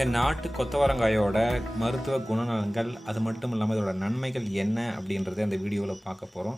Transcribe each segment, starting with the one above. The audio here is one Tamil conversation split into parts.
இந்த நாட்டு கொத்தவரங்காயோட மருத்துவ குணநலன்கள் அது மட்டும் இல்லாமல் இதோட நன்மைகள் என்ன அப்படின்றத இந்த வீடியோவில் பார்க்க போகிறோம்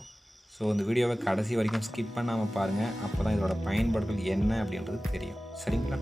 ஸோ இந்த வீடியோவை கடைசி வரைக்கும் ஸ்கிப் பண்ணாமல் பாருங்கள் அப்போ தான் இதோட பயன்பாடுகள் என்ன அப்படின்றது தெரியும். சரிங்களா?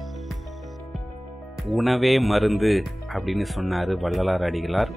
உணவே மருந்து அப்படின்னு சொன்னார் வள்ளலார் அடிகளார்.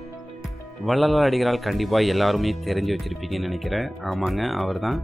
வள்ளலார் அடிகளால் கண்டிப்பாக எல்லாருமே தெரிஞ்சு வச்சுருப்பீங்கன்னு நினைக்கிறேன். ஆமாங்க அவர் தான்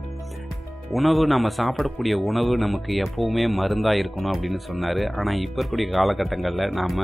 உணவு நம்ம சாப்பிடக்கூடிய உணவு நமக்கு எப்போவுமே மருந்தாக இருக்கணும் அப்படின்னு சொன்னார். ஆனால் இப்போ இருக்கக்கூடிய காலகட்டங்களில் நாம்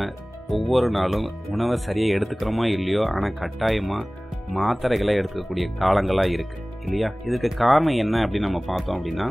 ஒவ்வொரு நாளும் உணவை சரியாக எடுத்துக்கிறோமோ இல்லையோ ஆனால் கட்டாயமாக மாத்திரைகளை எடுத்துக்கக்கூடிய காலங்களாக இருக்குது இல்லையா? இதுக்கு காரணம் என்ன அப்படின்னு நம்ம பார்த்தோம் அப்படின்னா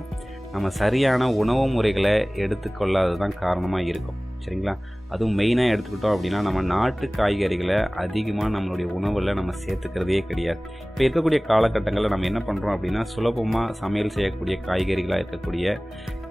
நம்ம சரியான உணவு முறைகளை எடுத்துக்கொள்ளாதது தான் காரணமாக இருக்கும் சரிங்களா? அதுவும் மெயினாக எடுத்துக்கிட்டோம் அப்படின்னா நம்ம நாட்டு காய்கறிகளை அதிகமாக நம்மளுடைய உணவில் நம்ம சேர்த்துக்கிறதே கிடையாது. இப்போ இருக்கக்கூடிய காலகட்டங்களில் நம்ம என்ன பண்ணுறோம் அப்படின்னா சுலபமாக சமையல் செய்யக்கூடிய காய்கறிகளாக இருக்கக்கூடிய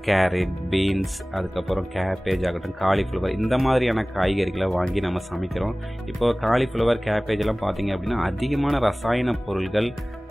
கேரட் பீன்ஸ் அதுக்கப்புறம் கேபேஜ் ஆகட்டும் காலிஃப்ளவர் இந்த மாதிரியான காய்கறிகளை வாங்கி நம்ம சமைக்கிறோம். இப்போ காலிஃப்ளவர் கேபேஜ் எல்லாம் பார்த்தீங்க அப்படின்னா அதிகமான ரசாயன பொருள்கள்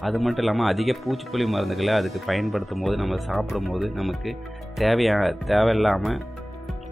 அது மட்டும் இல்லாமல் அதிக பூச்சிக்கொல்லி மருந்துகளை அதுக்கு பயன்படுத்தும் போது நம்ம சாப்பிடும்போது நமக்கு தேவையா தேவையில்லாமல்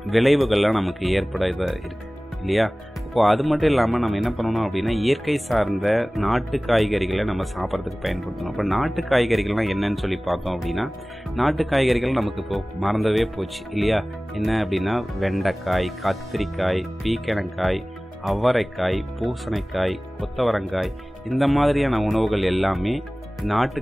விளைவுகள்லாம் நமக்கு ஏற்பட இதாக இருக்குது இல்லையா? இப்போது அது மட்டும் இல்லாமல் நம்ம என்ன பண்ணணும் அப்படின்னா இயற்கை சார்ந்த நாட்டு காய்கறிகளை நம்ம சாப்பிட்றதுக்கு பயன்படுத்தணும். இப்போ நாட்டு காய்கறிகள்லாம் என்னன்னு சொல்லி பார்த்தோம் அப்படின்னா நாட்டு காய்கறிகள் நமக்கு இப்போ மறந்தவே போச்சு இல்லையா? என்ன அப்படின்னா வெண்டைக்காய் கத்திரிக்காய் பீக்கணக்காய் அவரைக்காய் பூசணிக்காய் கொத்தவரங்காய் இந்த மாதிரியான உணவுகள் எல்லாமே நாட்டு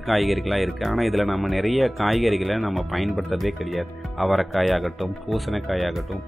காய்கறிகளாக இருக்குது ஆனால் இதில் நம்ம நிறைய காய்கறிகளை நம்ம பயன்படுத்துறதே கிடையாது. அவரைக்காய் ஆகட்டும் பூசணிக்காய் ஆகட்டும்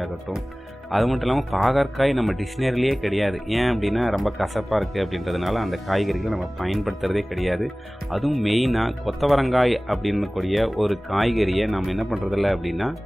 ஆகட்டும் அது மட்டும் இல்லாமல் பாகற்காய் நம்ம டிக்ஷனரிலேயே கிடையாது. ஏன் அப்படின்னா ரொம்ப கசப்பாக இருக்குது அப்படின்றதுனால அந்த காய்கறிகளை நம்ம பயன்படுத்துகிறதே கிடையாது. அதுவும் மெயினாக கொத்தவரங்காய் அப்படின்னக்கூடிய ஒரு காய்கறியை நம்ம என்ன பண்ணுறதில்ல அப்படின்னா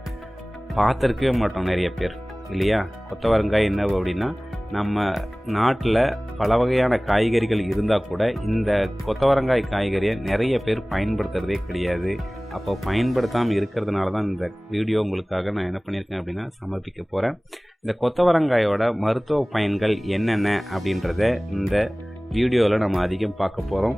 பார்த்துருக்கவே மாட்டோம் நிறைய பேர். இல்லையா? கொத்தவரங்காய் என்ன அப்படின்னா நம்ம நாட்டில் பல வகையான காய்கறிகள் இருந்தால் கூட இந்த கொத்தவரங்காய் காய்கறியை நிறைய பேர் பயன்படுத்துகிறதே கிடையாது. அப்போ பயன்படுத்தாமல் இருக்கிறதுனால தான் இந்த வீடியோ உங்களுக்காக நான் என்ன பண்ணியிருக்கேன் அப்படின்னா சமர்ப்பிக்க போகிறேன் இந்த கொத்தவரங்காயோட மருத்துவ பயன்கள் என்னென்ன அப்படின்றத இந்த வீடியோவில் நம்ம அதிகம் பார்க்க போகிறோம்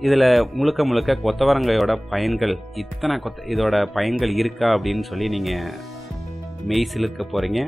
இதில் முழுக்க முழுக்க கொத்தவரங்காயோட பயன்கள் இத்தனை கொத்த இதோட பயன்கள் இருக்கா அப்படின்னு சொல்லி நீங்கள் மெய் சிலுக்க போகிறீங்க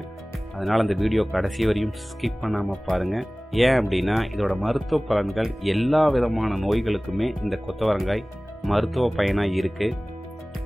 அதனால் அந்த வீடியோ கடைசி வரையும் ஸ்கிப் பண்ணாமல் பாருங்கள் ஏன் அப்படின்னா இதோட மருத்துவ பலன்கள் எல்லா விதமான நோய்களுக்குமே இந்த கொத்தவரங்காய் மருத்துவ பயனாக இருக்குது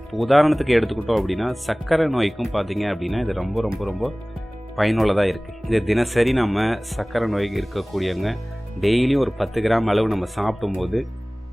இப்போ உதாரணத்துக்கு எடுத்துக்கிட்டோம் அப்படின்னா சர்க்கரை நோய்க்கும் பார்த்தீங்க அப்படின்னா இது ரொம்ப ரொம்ப ரொம்ப பயனுள்ளதாக இருக்குது இது தினசரி நம்ம சர்க்கரை நோய் இருக்கக்கூடியவங்க டெய்லியும் ஒரு பத்து கிராம் அளவு நம்ம சாப்பிடும்போது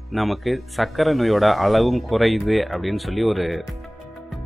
நமக்கு சர்க்கரை நோயோட அளவும் குறையுது அப்படின்னு சொல்லி ஒரு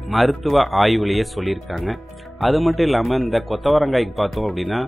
மருத்துவ ஆய்வுலேயே சொல்லியிருக்காங்க. அது மட்டும் இல்லாமல் இந்த கொத்தவரங்காய்க்கு பார்த்தோம் அப்படின்னா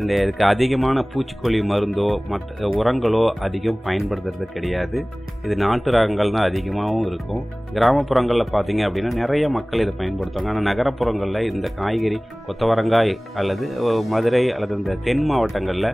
இந்த இதுக்கு அதிகமான பூச்சிக்கொல்லி மருந்தோ மற்ற உரங்களோ அதிகம் பயன்படுத்துறது கிடையாது. இது நாட்டு ரகங்கள் தான் அதிகமாகவும் இருக்கும். கிராமப்புறங்களில் பார்த்தீங்க அப்படின்னா நிறைய மக்கள் இதை பயன்படுத்துவாங்க. ஆனால் நகரப்புறங்களில் இந்த காய்கறி கொத்தவரங்காய் அல்லது மதுரை அல்லது இந்த தென் மாவட்டங்களில்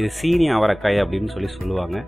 இது சீனி அவரைக்காய் அப்படின்னு சொல்லி சொல்லுவாங்க.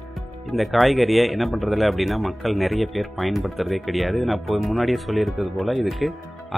இந்த காய்கறியை என்ன பண்ணுறதில்ல அப்படின்னா மக்கள் நிறைய பேர் பயன்படுத்துறதே கிடையாது. நான் இப்போ முன்னாடியே சொல்லியிருக்கிறது போல் இதுக்கு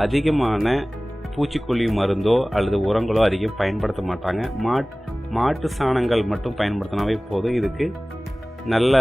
அதிகமான பூச்சிக்கொல்லி மருந்தோ அல்லது உரங்களோ அதிகம் பயன்படுத்த மாட்டாங்க. மாட் மாட்டு சாணங்கள் மட்டும் பயன்படுத்தினாவே போதும். இதுக்கு நல்ல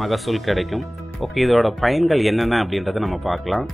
மகசூல் கிடைக்கும். ஓகே இதோட பயன்கள் என்னென்ன அப்படின்றத நம்ம பார்க்கலாம்.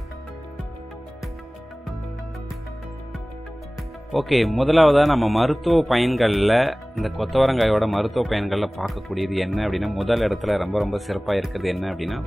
ஓகே முதலாவதாக நம்ம மருத்துவ பயன்களில் இந்த கொத்தவரங்காயோட மருத்துவ பயன்களில் பார்க்கக்கூடியது என்ன அப்படின்னா முதல் இடத்துல ரொம்ப ரொம்ப சிறப்பாக இருக்கிறது என்ன அப்படின்னா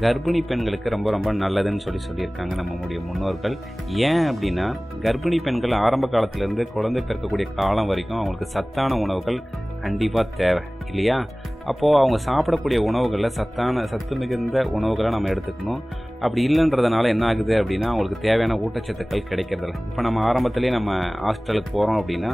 கர்ப்பிணி பெண்களுக்கு ரொம்ப ரொம்ப நல்லதுன்னு சொல்லி சொல்லியிருக்காங்க நம்மளுடைய முன்னோர்கள். ஏன் அப்படின்னா கர்ப்பிணி பெண்கள் ஆரம்ப காலத்திலேருந்து குழந்தை பிறக்கக்கூடிய காலம் வரைக்கும் அவங்களுக்கு சத்தான உணவுகள் கண்டிப்பாக தேவை இல்லையா? அப்போது அவங்க சாப்பிடக்கூடிய உணவுகளில் சத்தான சத்து மிகுந்த உணவுகளை நம்ம எடுத்துக்கணும். அப்படி இல்லைன்றதுனால என்ன ஆகுது அப்படின்னா அவங்களுக்கு தேவையான ஊட்டச்சத்துக்கள் கிடைக்கிறதில்ல. இப்போ நம்ம ஆரம்பத்திலேயே நம்ம ஹாஸ்டலுக்கு போகிறோம் அப்படின்னா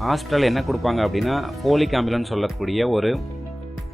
ஹாஸ்டல் என்ன கொடுப்பாங்க அப்படின்னா ஃபோலிக் அமிலன்னு சொல்லக்கூடிய ஒரு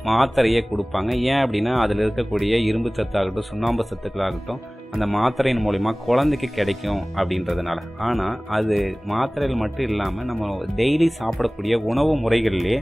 மாத்திரையே கொடுப்பாங்க. ஏன் அப்படின்னா அதில் இருக்கக்கூடிய இரும்பு சத்தாகட்டும் சுண்ணாம்பு சத்துக்களாகட்டும் அந்த மாத்திரையின் மூலிமா குழந்தைக்கு கிடைக்கும் அப்படின்றதுனால. ஆனால் அது மாத்திரைகள் மட்டும் இல்லாமல் நம்ம டெய்லி சாப்பிடக்கூடிய உணவு முறைகளிலே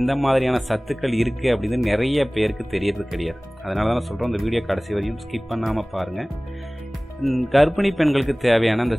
இந்த மாதிரியான சத்துக்கள் இருக்குது அப்படின்னு நிறைய பேருக்கு தெரியறது கிடையாது. அதனால தான் நான் சொல்கிறோம் இந்த வீடியோ கடைசி வரையும் ஸ்கிப் பண்ணாமல் பாருங்கள் கர்ப்பிணி பெண்களுக்கு தேவையான அந்த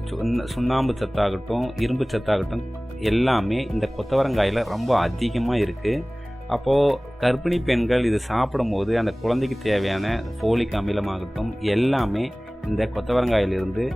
சுண்ணாம்பு சத்தாகட்டும் இரும்பு சத்தாகட்டும் எல்லாமே இந்த கொத்தவரங்காயில் ரொம்ப அதிகமாக இருக்குது அப்போது கர்ப்பிணி பெண்கள் இது சாப்பிடும்போது அந்த குழந்தைக்கு தேவையான ஃபோலிக் அமிலமாகட்டும் எல்லாமே இந்த கொத்தவரங்காயிலிருந்து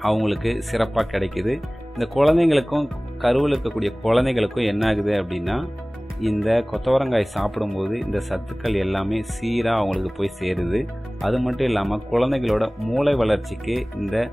அவங்களுக்கு சிறப்பாக கிடைக்குது. இந்த குழந்தைங்களுக்கும் கருவில் இருக்கக்கூடிய குழந்தைங்களுக்கும் என்ன ஆகுது அப்படின்னா இந்த கொத்தவரங்காய் சாப்பிடும்போது இந்த சத்துக்கள் எல்லாமே சீராக அவங்களுக்கு போய் சேருது. அது மட்டும் இல்லாமல் குழந்தைகளோட மூளை வளர்ச்சிக்கு இந்த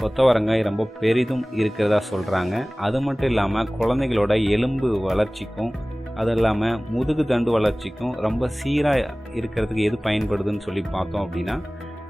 கொத்தவரங்காய் ரொம்ப பெரிதும் இருக்கிறதா சொல்கிறாங்க அது மட்டும் இல்லாமல் குழந்தைகளோட எலும்பு வளர்ச்சிக்கும் அது இல்லாமல் முதுகு தண்டு வளர்ச்சிக்கும் ரொம்ப சீராக இருக்கிறதுக்கு எது பயன்படுதுன்னு சொல்லி பார்த்தோம் அப்படின்னா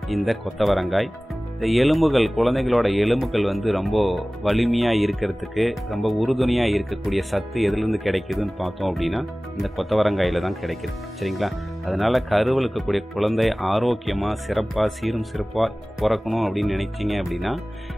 இந்த கொத்தவரங்காய். இந்த எலும்புகள் குழந்தைகளோட எலும்புகள் வந்து ரொம்ப வலிமையாக இருக்கிறதுக்கு ரொம்ப உறுதுணையாக இருக்கக்கூடிய சத்து எதுலேருந்து கிடைக்குதுன்னு பார்த்தோம் அப்படின்னா இந்த கொத்தவரங்காயில் தான் கிடைக்குது. சரிங்களா? அதனால் கருவில் இருக்கக்கூடிய குழந்தை ஆரோக்கியமாக சிறப்பாக சீரும் சிறப்பாக பிறக்கணும் அப்படின்னு நினச்சிங்க அப்படின்னா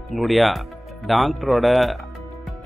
உங்களுடைய டாக்டரோட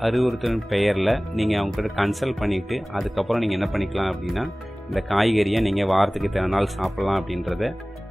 அறிவுறுத்தலின் பெயரில் நீங்கள் அவங்ககிட்ட கன்சல்ட் பண்ணிவிட்டு அதுக்கப்புறம் நீங்கள் என்ன பண்ணிக்கலாம் அப்படின்னா இந்த காய்கறியை நீங்கள் வாரத்துக்கு இத்தனை நாள் சாப்பிட்லாம் அப்படின்றத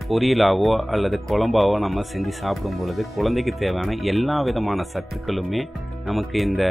பொரியலாவோ அல்லது குழம்பாவோ நம்ம செஞ்சு சாப்பிடும் பொழுது குழந்தைக்கு தேவையான எல்லா விதமான சத்துக்களுமே நமக்கு இந்த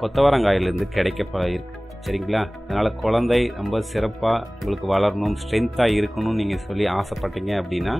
கொத்தவரங்காயிலிருந்து கிடைக்க இருக்குது சரிங்களா? அதனால் குழந்தை ரொம்ப சிறப்பாக உங்களுக்கு வளரணும் ஸ்ட்ரென்த்தாக இருக்கணும்னு நீங்கள் சொல்லி ஆசைப்பட்டீங்க அப்படின்னா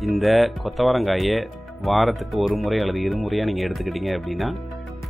இந்த கொத்தவரங்காயை வாரத்துக்கு ஒரு முறை அல்லது இருமுறையாக நீங்கள் எடுத்துக்கிட்டீங்க அப்படின்னா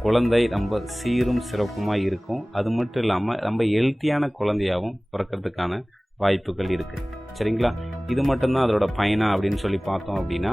குழந்தை ரொம்ப சீரும் சிறப்புமாக இருக்கும். அது மட்டும் இல்லாமல் ரொம்ப ஹெல்த்தியான குழந்தையாகவும் பிறக்கிறதுக்கான வாய்ப்புகள் இருக்குது சரிங்களா? இது மட்டும்தான் அதோட பயனா அப்படின்னு சொல்லி பார்த்தோம் அப்படின்னா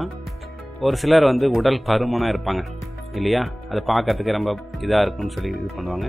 ஒரு சிலர் வந்து உடல் பருமனாக இருப்பாங்க இல்லையா? அதை பார்க்கறதுக்கு ரொம்ப இதாக இருக்கும்னு சொல்லி இது பண்ணுவாங்க.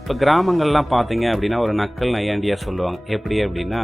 இப்போ கிராமங்கள்லாம் பார்த்தீங்க அப்படின்னா ஒரு நக்கல் நையாண்டியாக சொல்லுவாங்க. எப்படி அப்படின்னா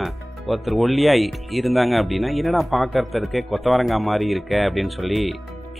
ஒருத்தர் ஒல்லியாக இருந்தாங்க அப்படின்னா என்னடா பார்க்கறதுக்கு கொத்தவரங்காய் மாதிரி இருக்க அப்படின்னு சொல்லி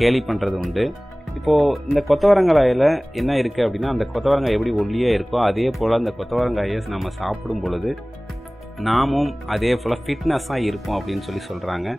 கேலி பண்ணுறது உண்டு. இப்போது இந்த கொத்தவரங்காயில் என்ன இருக்குது அப்படின்னா அந்த கொத்தவரங்காய் எப்படி ஒல்லியாக இருக்கோ அதே போல் அந்த கொத்தவரங்காயை நம்ம சாப்பிடும் பொழுது நாமும் அதே போல் ஃபிட்னஸாக இருப்போம் அப்படின்னு சொல்லி சொல்கிறாங்க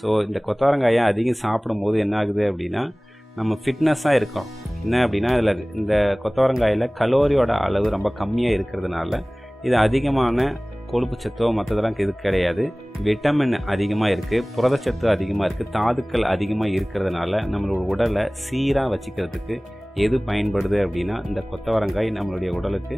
ஸோ இந்த கொத்தவரங்காயை அதிகம் சாப்பிடும்போது என்ன ஆகுது அப்படின்னா நம்ம ஃபிட்னஸாக இருக்கோம். என்ன அப்படின்னா இதில் இந்த கொத்தவரங்காயில் கலோரியோட அளவு ரொம்ப கம்மியாக இருக்கிறதுனால இது அதிகமான கொழுப்பு சத்தோ மற்றதெல்லாம் இது கிடையாது. விட்டமின் அதிகமாக இருக்குது புரதச்சத்து அதிகமாக இருக்குது தாதுக்கள் அதிகமாக இருக்கிறதுனால நம்மளோட உடலை சீராக வச்சுக்கிறதுக்கு எது பயன்படுது அப்படின்னா இந்த கொத்தவரங்காய் நம்மளுடைய உடலுக்கு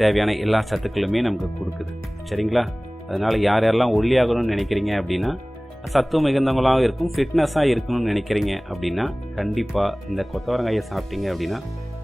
தேவையான எல்லா சத்துக்களுமே நமக்கு கொடுக்குது. சரிங்களா? அதனால் யார் யாரெல்லாம் ஒல்லியாகணும்னு நினைக்கிறீங்க அப்படின்னா சத்து மிகுந்தவங்களாகவும் இருக்கும் ஃபிட்னஸாக இருக்கணும்னு நினைக்கிறீங்க அப்படின்னா கண்டிப்பாக இந்த கொத்தவரங்காயை சாப்பிட்டீங்க அப்படின்னா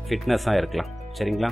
ஃபிட்னஸாக இருக்கலாம். சரிங்களா?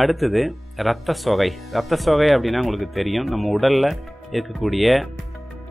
அடுத்தது இரத்த சோகை. இரத்த சோகை அப்படின்னா உங்களுக்கு தெரியும். நம்ம உடலில் இருக்கக்கூடிய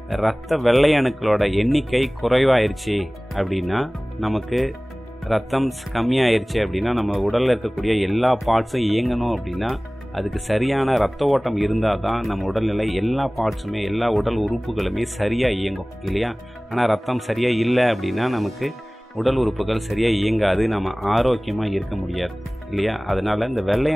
இரத்த வெள்ளை அணுக்களோட எண்ணிக்கை குறைவாயிருச்சு அப்படின்னா நமக்கு ரத்தம் கம்மியாயிருச்சு அப்படின்னா நம்ம உடலில் இருக்கக்கூடிய எல்லா பார்ட்ஸும் இயங்கணும் அப்படின்னா அதுக்கு சரியான ரத்த ஓட்டம் இருந்தால் தான் நம்ம உடல்நிலை எல்லா பார்ட்ஸுமே எல்லா உடல் உறுப்புகளுமே சரியாக இயங்கும் இல்லையா? ஆனால் ரத்தம் சரியாக இல்லை அப்படின்னா நமக்கு உடல் உறுப்புகள் சரியாக இயங்காது. நம்ம ஆரோக்கியமாக இருக்க முடியாது. இல்லையா? அதனால் இந்த வெள்ளை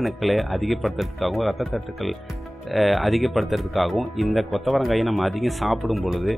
அணுக்களை அதிகப்படுத்துறதுக்காகவும் ரத்த தட்டுக்கள் அதிகப்படுத்துறதுக்காகவும் இந்த கொத்தவரங்காயை நம்ம அதிகம் சாப்பிடும் பொழுது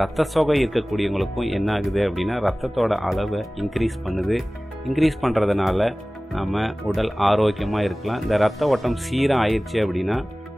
ரத்த சோகை இருக்கக்கூடியவங்களுக்கும் என்ன ஆகுது அப்படின்னா ரத்தத்தோட அளவை இன்க்ரீஸ் பண்ணுது. இன்க்ரீஸ் பண்ணுறதுனால நம்ம உடல் ஆரோக்கியமாக இருக்கலாம். இந்த ரத்த ஓட்டம் சீராக ஆயிடுச்சு அப்படின்னா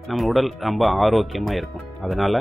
நம்ம உடல் ரொம்ப ஆரோக்கியமாக இருக்கும். அதனால்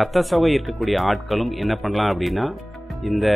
ரத்த சோகை இருக்கக்கூடிய ஆட்களும் என்ன பண்ணலாம் அப்படின்னா இந்த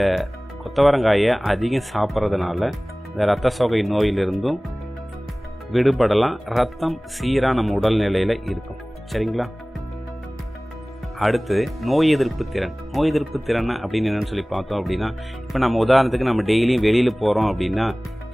கொத்தவரங்காயை அதிகம் சாப்பிட்றதுனால இந்த ரத்த சோகை நோயிலிருந்தும் விடுபடலாம். ரத்தம் சீராக நம்ம உடல்நிலையில் இருக்கும். சரிங்களா? அடுத்து நோய் எதிர்ப்பு திறன். நோய் எதிர்ப்பு திறன் அப்படின்னு என்னென்னு சொல்லி பார்த்தோம் அப்படின்னா இப்போ நம்ம உதாரணத்துக்கு நம்ம டெய்லியும் வெளியில் போகிறோம் அப்படின்னா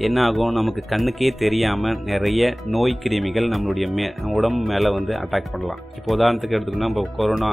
என்ன ஆகும்? நமக்கு கண்ணுக்கே தெரியாமல் நிறைய நோய் கிருமிகள் நம்மளுடைய மே உடம்பு மேலே வந்து அட்டாக் பண்ணலாம். இப்போ உதாரணத்துக்கு எடுத்துக்கணும் இப்போ கொரோனா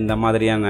இந்த மாதிரியான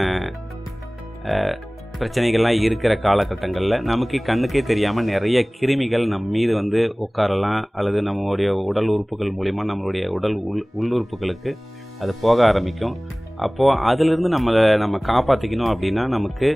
பிரச்சனைகள்லாம் இருக்கிற காலகட்டங்களில் நமக்கு கண்ணுக்கே தெரியாமல் நிறைய கிருமிகள் நம் மீது வந்து உட்காரலாம் அல்லது நம்மளுடைய உடல் உறுப்புகள் மூலிமா நம்மளுடைய உடல் உள் உள்ளுறுப்புகளுக்கு அது போக ஆரம்பிக்கும். அப்போது அதிலிருந்து நம்மளை நம்ம காப்பாற்றிக்கணும் அப்படின்னா நமக்கு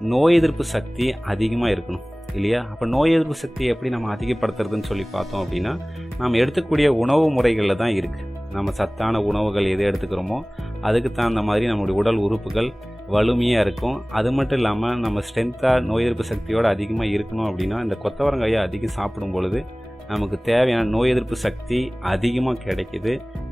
நோய் எதிர்ப்பு சக்தி அதிகமாக இருக்கணும் இல்லையா? அப்போ நோய் எதிர்ப்பு சக்தியை எப்படி நம்ம அதிகப்படுத்துறதுன்னு சொல்லி பார்த்தோம் அப்படின்னா நாம் எடுத்துக்கூடிய உணவு முறைகளில் தான் இருக்குது நம்ம சத்தான உணவுகள் எது எடுத்துக்கிறோமோ அதுக்கு தகுந்த மாதிரி நம்மளுடைய உடல் உறுப்புகள் வலிமையாக இருக்கும். அது மட்டும் இல்லாமல் நம்ம ஸ்ட்ரென்த்தாக நோய் எதிர்ப்பு சக்தியோடு அதிகமாக இருக்கணும் அப்படின்னா இந்த கொத்தவரங்காயை அதிகம் சாப்பிடும் பொழுது நமக்கு தேவையான நோய் எதிர்ப்பு சக்தி அதிகமாக கிடைக்கிது.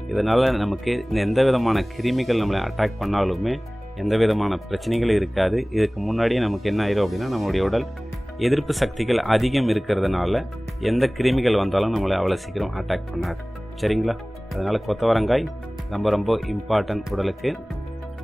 இதனால் நமக்கு இந்த எந்த விதமான கிருமிகள் நம்மளை அட்டாக் பண்ணாலுமே எந்த விதமான பிரச்சனைகளும் இருக்காது. இதுக்கு முன்னாடியே நமக்கு என்ன ஆயிரும் அப்படின்னா நம்மளுடைய உடல் எதிர்ப்பு சக்திகள் அதிகம் இருக்கிறதுனால எந்த கிருமிகள் வந்தாலும் நம்மளை அவ்வளோ சீக்கிரம் அட்டாக் பண்ணாது. சரிங்களா? அதனால் கொத்தவரங்காய் ரொம்ப ரொம்ப இம்பார்ட்டன்ட் உடலுக்கு.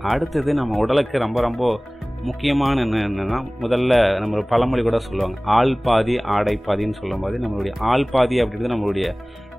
அடுத்தது நம்ம உடலுக்கு ரொம்ப ரொம்ப முக்கியமான என்ன என்னென்னா முதல்ல நம்ம பழமொழி கூட சொல்லுவாங்க. ஆள் பாதி ஆடை பாதின்னு சொல்லும்போது நம்மளுடைய ஆள் பாதி அப்படின்றது நம்மளுடைய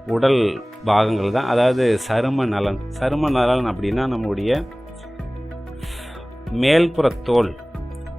உடல் பாகங்கள் தான். அதாவது சரும நலன். சரும நலன் அப்படின்னா நம்மளுடைய மேல்புற தோல்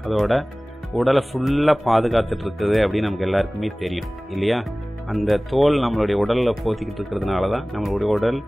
அதோட உடலை ஃபுல்லாக பாதுகாத்துட்டு இருக்குது அப்படின்னு நமக்கு எல்லாருக்குமே தெரியும் இல்லையா? அந்த தோல் நம்மளுடைய உடலில் போத்திக்கிட்டு இருக்கிறதுனால தான் நம்மளுடைய உடல்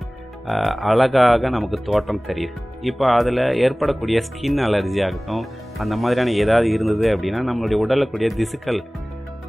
அழகாக நமக்கு தோற்றம் தெரியுது. இப்போ அதில் ஏற்படக்கூடிய ஸ்கின் அலர்ஜி ஆகட்டும் அந்த மாதிரியான ஏதாவது இருந்தது அப்படின்னா நம்மளுடைய உடலக்கூடிய திசுக்கள்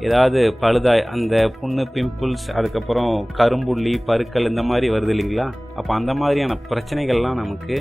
ஏதாவது பழுதாய் அந்த புண்ணு பிம்பிள்ஸ் அதுக்கப்புறம் கரும்புள்ளி பருக்கள் இந்த மாதிரி வருது இல்லைங்களா? அப்போ அந்த மாதிரியான பிரச்சனைகள்லாம் நமக்கு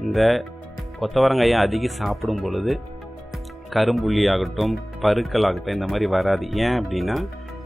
இந்த கொத்தவரங்காயை அதிகம் சாப்பிடும் பொழுது கரும்புள்ளி ஆகட்டும் பருக்கள் ஆகட்டும் இந்த மாதிரி வராது. ஏன் அப்படின்னா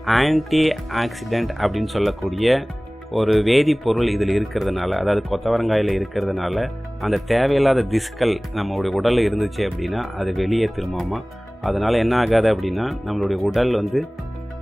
ஆன்டி ஆக்சிடெண்ட் அப்படின்னு சொல்லக்கூடிய ஒரு வேதிப்பொருள் இதில் இருக்கிறதுனால அதாவது கொத்தவரங்காயில் இருக்கிறதுனால அந்த தேவையில்லாத திஸ்கள் நம்மளுடைய உடலில் இருந்துச்சு அப்படின்னா அது வெளியே திரும்பாமா அதனால் என்ன ஆகாது அப்படின்னா நம்மளுடைய உடல் வந்து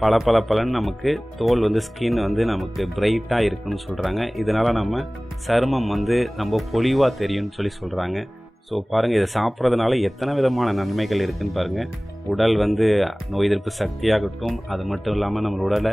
பல பல பலன் நமக்கு தோல் வந்து ஸ்கின் வந்து நமக்கு பிரைட்டாக இருக்குன்னு சொல்கிறாங்க இதனால் நம்ம சருமம் வந்து ரொம்ப பொலிவாக தெரியும்னு சொல்லி சொல்கிறாங்க ஸோ பாருங்கள் இதை சாப்பிட்றதுனால எத்தனை விதமான நன்மைகள் இருக்குதுன்னு பாருங்கள் உடல் வந்து நோய் எதிர்ப்பு சக்தியாகட்டும் அது மட்டும் இல்லாமல் நம்ம உடலை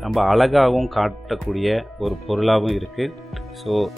ரொம்ப அழகாகவும் காட்டக்கூடிய ஒரு பொருளாகவும் இருக்குது ஸோ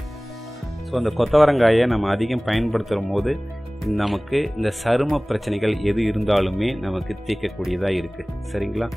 ஸோ அந்த கொத்தவரங்காயை நம்ம அதிகம் பயன்படுத்துகிற போது நமக்கு இந்த சரும பிரச்சனைகள் எது இருந்தாலுமே நமக்கு தீர்க்கக்கூடியதாக இருக்குது சரிங்களா?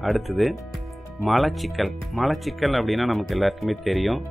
அடுத்தது மலச்சிக்கல். மலச்சிக்கல் அப்படின்னா நமக்கு எல்லாருக்குமே தெரியும்.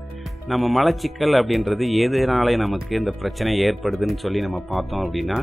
நம்ம மலச்சிக்கல் அப்படின்றது எதனால நமக்கு இந்த பிரச்சனை ஏற்படுதுன்னு சொல்லி நம்ம பார்த்தோம் அப்படின்னா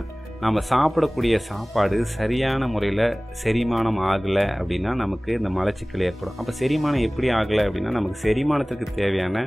நம்ம சாப்பிடக்கூடிய சாப்பாடு சரியான முறையில் செரிமானம் ஆகலை அப்படின்னா நமக்கு இந்த மலச்சிக்கல் ஏற்படும். அப்போ செரிமானம் எப்படி ஆகலை அப்படின்னா நமக்கு செரிமானத்துக்கு தேவையான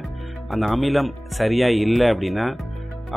அந்த அமிலம் சரியாக இல்லை அப்படின்னா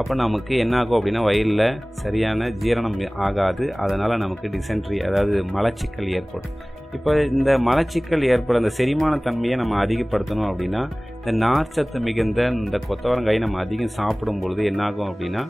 அப்போ நமக்கு என்ன ஆகும் அப்படின்னா வயிறில் சரியான ஜீரணம் ஆகாது. அதனால் நமக்கு டிசென்ட்ரி அதாவது மலச்சிக்கல் ஏற்படும். இப்போ இந்த மலச்சிக்கல் ஏற்பட அந்த செரிமான தன்மையை நம்ம அதிகப்படுத்தணும் அப்படின்னா இந்த நார்ச்சத்து மிகுந்த இந்த கொத்தவரங்காயை நம்ம அதிகம் சாப்பிடும் பொழுது என்னாகும் அப்படின்னா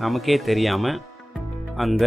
நமக்கே தெரியாமல் அந்த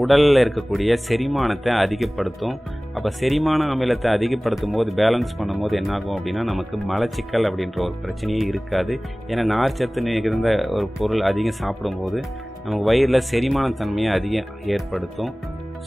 உடலில் இருக்கக்கூடிய செரிமானத்தை அதிகப்படுத்தும். அப்போ செரிமான அமிலத்தை அதிகப்படுத்தும் போது பேலன்ஸ் பண்ணும்போது என்னாகும் அப்படின்னா நமக்கு மலச்சிக்கல் அப்படின்ற ஒரு பிரச்சனையே இருக்காது. ஏன்னா நார்ச்சத்து மிகுந்த ஒரு பொருள் அதிகம் சாப்பிடும்போது நமக்கு வயிறில் செரிமான தன்மையை அதிகம் ஏற்படுத்தும்.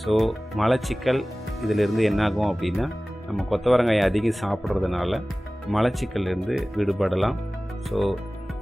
ஸோ மலச்சிக்கல் இதிலிருந்து என்னாகும் அப்படின்னா நம்ம கொத்தவரங்காயை அதிகம் சாப்பிட்றதுனால மலச்சிக்கல்லேருந்து விடுபடலாம். ஸோ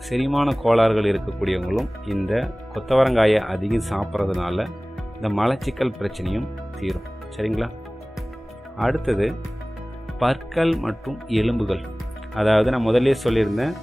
செரிமான கோளாறுகள் இருக்கக்கூடியவங்களும் இந்த கொத்தவரங்காயை அதிகம் சாப்பிட்றதுனால இந்த மலச்சிக்கல் பிரச்சனையும் தீரும். சரிங்களா? அடுத்தது பற்கள் மற்றும் எலும்புகள். அதாவது நான் முதல்லே சொல்லியிருந்தேன்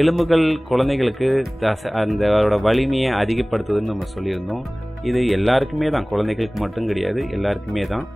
எலும்புகள் குழந்தைகளுக்கு தச அந்த அதோட வலிமையை அதிகப்படுத்துதுன்னு நம்ம சொல்லியிருந்தோம். இது எல்லாருக்குமே தான். குழந்தைகளுக்கு மட்டும் கிடையாது எல்லாருக்குமே தான்.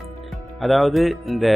அதாவது இந்த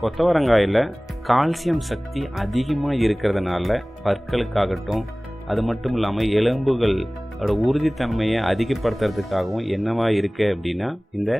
கொத்தவரங்காயில் கால்சியம் சக்தி அதிகமாக இருக்கிறதுனால பற்களுக்காகட்டும் அது மட்டும் இல்லாமல் எலும்புகள் அதோட உறுதித்தன்மையை அதிகப்படுத்துறதுக்காகவும் என்னவா இருக்குது அப்படின்னா இந்த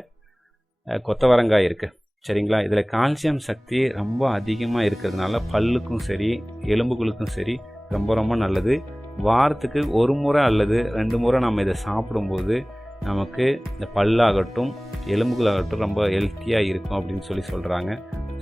கொத்தவரங்காய் இருக்குது சரிங்களா? இதில் கால்சியம் சக்தி ரொம்ப அதிகமாக இருக்கிறதுனால பல்லுக்கும் சரி எலும்புகளுக்கும் சரி ரொம்ப ரொம்ப நல்லது. வாரத்துக்கு ஒரு முறை அல்லது ரெண்டு முறை நம்ம இதை சாப்பிடும்போது நமக்கு இந்த பல்லாகட்டும் எலும்புகளாகட்டும் ரொம்ப ஹெல்த்தியாக இருக்கும் அப்படின்னு சொல்லி சொல்கிறாங்க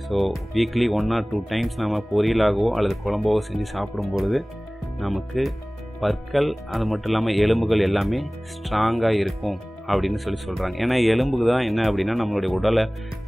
so weekly one or two times நம்ம பொரியலாகவோ அல்லது குழம்பாவோ செஞ்சு சாப்பிடும் பொழுது நமக்கு பற்கள் அது மட்டும் இல்லாமல் எலும்புகள் எல்லாமே ஸ்ட்ராங்காக இருக்கும் அப்படின்னு சொல்லி சொல்கிறாங்க ஏன்னா எலும்புக்கு தான் என்ன அப்படின்னா நம்மளுடைய உடலை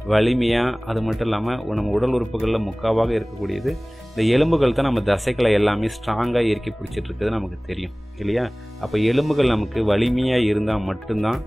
வலிமையாக அது மட்டும் இல்லாமல் நம்ம உடல் உறுப்புகளில் முக்காவாக இருக்கக்கூடியது இந்த எலும்புகள் தான் நம்ம தசைகளை எல்லாமே ஸ்ட்ராங்காக இறுக்கி பிடிச்சிட்டு இருக்குது நமக்கு தெரியும். இல்லையா? அப்போ எலும்புகள் நமக்கு வலிமையாக இருந்தால் மட்டும்தான்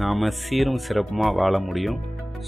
நாம் சீரும் சிறப்புமாக வாழ முடியும்.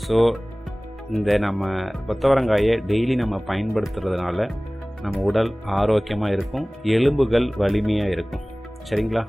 ஸோ இந்த நம்ம கொத்தவரங்காயை டெய்லி நம்ம பயன்படுத்துறதுனால நம்ம உடல் ஆரோக்கியமாக இருக்கும் எலும்புகள் வலிமையாக இருக்கும். சரிங்களா?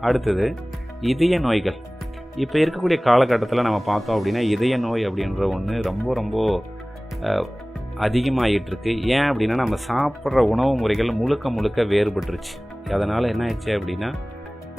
அடுத்தது இதய நோய்கள். இப்போ இருக்கக்கூடிய காலகட்டத்தில் நம்ம பார்த்தோம் அப்படின்னா இதய நோய் அப்படின்ற ஒன்று ரொம்ப ரொம்ப அதிகமாகிட்டுருக்கு ஏன் அப்படின்னா நம்ம சாப்பிட்ற உணவு முறைகள் முழுக்க முழுக்க வேறுபட்டுருச்சு. அதனால் என்ன ஆயிடுச்சு அப்படின்னா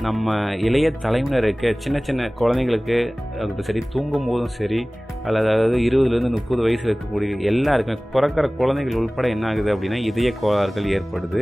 நம்ம இளைய தலைமுறைக்கு சின்ன சின்ன குழந்தைங்களுக்கு அதுக்கு சரி தூங்கும் போதும் சரி அல்லது அதாவது இருபதுலேருந்து முப்பது வயசு இருக்கக்கூடிய எல்லாருக்குமே பிறக்கிற குழந்தைகள் உள்பட என்ன ஆகுது அப்படின்னா இதய கோளாறுகள் ஏற்படுது.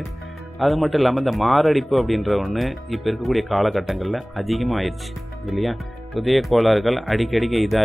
அது மட்டும் இல்லாமல் இந்த மாரடைப்பு அப்படின்ற ஒன்று இப்போ இருக்கக்கூடிய காலகட்டங்களில் அதிகமாக ஆயிடுச்சு இல்லையா? இதய கோளாறுகள் அடிக்கடிக்கு இதை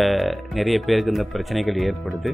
நிறைய பேருக்கு இந்த பிரச்சனைகள் ஏற்படுது.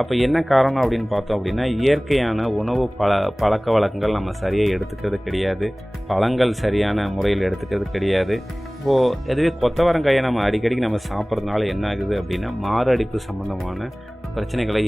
அப்போ என்ன காரணம் அப்படின்னு பார்த்தோம் அப்படின்னா இயற்கையான உணவு பழ பழக்க வழக்கங்கள் நம்ம சரியாக எடுத்துக்கிறது கிடையாது. பழங்கள் சரியான முறையில் எடுத்துக்கிறது கிடையாது. இப்போது இதுவே கொத்தவரங்காயை நம்ம அடிக்கடிக்கு நம்ம சாப்பிட்றதுனால என்ன ஆகுது அப்படின்னா மாரடைப்பு சம்மந்தமான பிரச்சனைகளை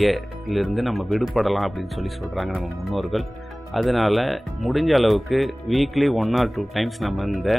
இருந்து நம்ம விடுபடலாம் அப்படின்னு சொல்லி சொல்கிறாங்க நம்ம முன்னோர்கள். அதனால் முடிஞ்ச அளவுக்கு weekly one or two times நம்ம இந்த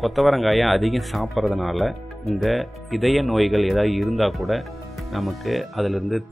கொத்தவரங்காயை அதிகம் சாப்பிட்றதுனால இந்த இதய நோய்கள் ஏதாவது இருந்தால் கூட நமக்கு அதிலிருந்து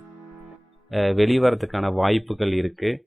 வெளிவரத்துக்கான வாய்ப்புகள் இருக்குது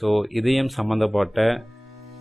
ஸோ இதயம் சம்மந்தப்பட்ட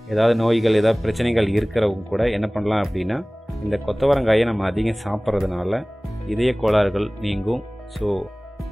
ஏதாவது நோய்கள் ஏதாவது பிரச்சனைகள் இருக்கிறவங்க கூட என்ன பண்ணலாம் அப்படின்னா இந்த கொத்தவரங்காயை நம்ம அதிகம் சாப்பிட்றதுனால இதய கோளாறுகள் நீங்கும். ஸோ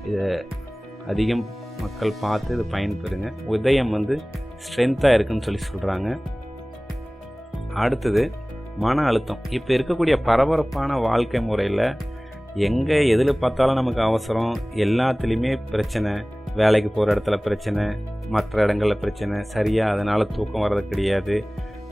இதை அதிகம் மக்கள் பார்த்து இது பயன்பெறுங்க இதயம் வந்து ஸ்ட்ரென்த்தாக இருக்குன்னு சொல்லி சொல்கிறாங்க அடுத்தது மன அழுத்தம். இப்போ இருக்கக்கூடிய பரபரப்பான வாழ்க்கை முறையில் எங்கே எதில் பார்த்தாலும் நமக்கு அவசரம்? எல்லாத்துலேயுமே பிரச்சனை. வேலைக்கு போகிற இடத்துல பிரச்சனை. மற்ற இடங்களில் பிரச்சனை. சரியாக அதனால் தூக்கம் வர்றது கிடையாது.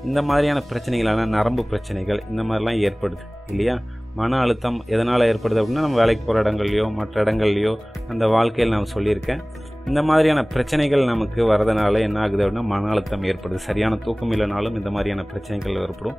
இந்த மாதிரியான பிரச்சனைகளான நரம்பு பிரச்சனைகள் இந்த மாதிரிலாம் ஏற்படுது இல்லையா? மன அழுத்தம் எதனால் ஏற்படுது அப்படின்னா நம்ம வேலைக்கு போகிற இடங்கள்லையோ மற்ற இடங்கள்லையோ அந்த வாழ்க்கையில் நான் சொல்லியிருக்கேன். இந்த மாதிரியான பிரச்சனைகள் நமக்கு வரதுனால என்ன ஆகுது அப்படின்னா மன அழுத்தம் ஏற்படுது. சரியான தூக்கம் இல்லைனாலும் இந்த மாதிரியான பிரச்சனைகள் ஏற்படும்.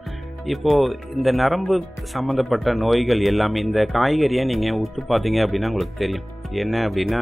இப்போது இந்த நரம்பு சம்மந்தப்பட்ட நோய்கள் எல்லாமே இந்த காய்கறியை நீங்கள் உத்து பார்த்தீங்க அப்படின்னா உங்களுக்கு தெரியும். என்ன அப்படின்னா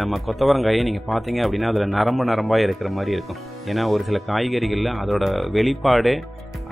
நம்ம கொத்தவரங்காயை நீங்கள் பார்த்தீங்க அப்படின்னா அதில் நரம்பு நரம்பாக இருக்கிற மாதிரி இருக்கும். ஏன்னா ஒரு சில காய்கறிகளில் அதோட வெளிப்பாடே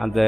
அந்த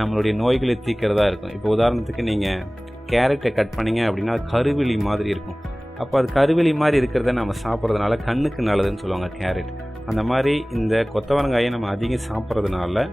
நம்மளுடைய நோய்களை தீர்க்கிறதா இருக்கும். இப்போ உதாரணத்துக்கு நீங்கள் கேரட்டை கட் பண்ணீங்க அப்படின்னா அது கருவிழி மாதிரி இருக்கும். அப்போ அது கருவிழி மாதிரி இருக்கிறத நம்ம சாப்பிட்றதுனால கண்ணுக்கு நல்லதுன்னு சொல்லுவாங்க கேரட். அந்த மாதிரி இந்த கொத்தவரங்காயை நம்ம அதிகம் சாப்பிட்றதுனால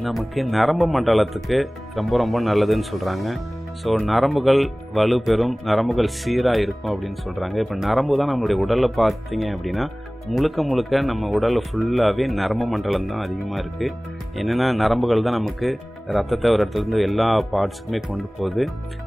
நமக்கு நரம்பு மண்டலத்துக்கு ரொம்ப ரொம்ப நல்லதுன்னு சொல்கிறாங்க ஸோ நரம்புகள் வலு பெறும் நரம்புகள் சீராக இருக்கும் அப்படின்னு சொல்கிறாங்க இப்போ நரம்பு தான் நம்மளுடைய உடலில் பார்த்தீங்க அப்படின்னா முழுக்க முழுக்க நம்ம உடலில் ஃபுல்லாகவே நரம்பு மண்டலம் தான் அதிகமாக இருக்குது என்னென்னா நரம்புகள் தான் நமக்கு ரத்தத்தை ஒரு இடத்துலேருந்து எல்லா பார்ட்ஸுக்குமே கொண்டு போகுது.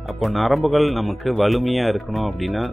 அப்போ நரம்புகள் நமக்கு வலிமையாக இருக்கணும் அப்படின்னா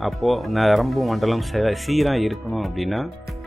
அப்போது நரம்பு மண்டலம் சீராக இருக்கணும் அப்படின்னா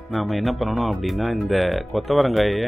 நாம் என்ன பண்ணணும் அப்படின்னா இந்த கொத்தவரங்காயை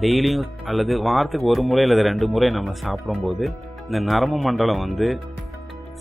டெய்லியும் அல்லது வாரத்துக்கு ஒரு முறை அல்லது ரெண்டு முறை நம்ம சாப்பிடும்போது இந்த நரம்பு மண்டலம் வந்து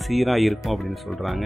சீராக இருக்கும் அப்படின்னு சொல்கிறாங்க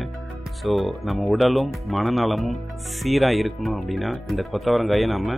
ஸோ நம்ம உடலும் மனநலமும் சீராக இருக்கணும் அப்படின்னா இந்த கொத்தவரங்காயை நம்ம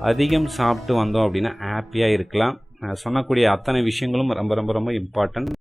அதிகம் சாப்பிட்டு வந்தோம் அப்படின்னா ஹாப்பியாக இருக்கலாம். நான் சொன்னக்கூடிய அத்தனை விஷயங்களும் ரொம்ப ரொம்ப ரொம்ப இம்பார்ட்டன்ட்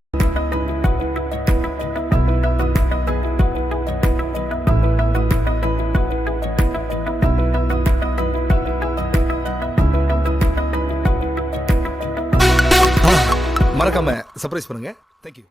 சர்ப்ரைஸ் பண்ணுங்க. தேங்க்யூ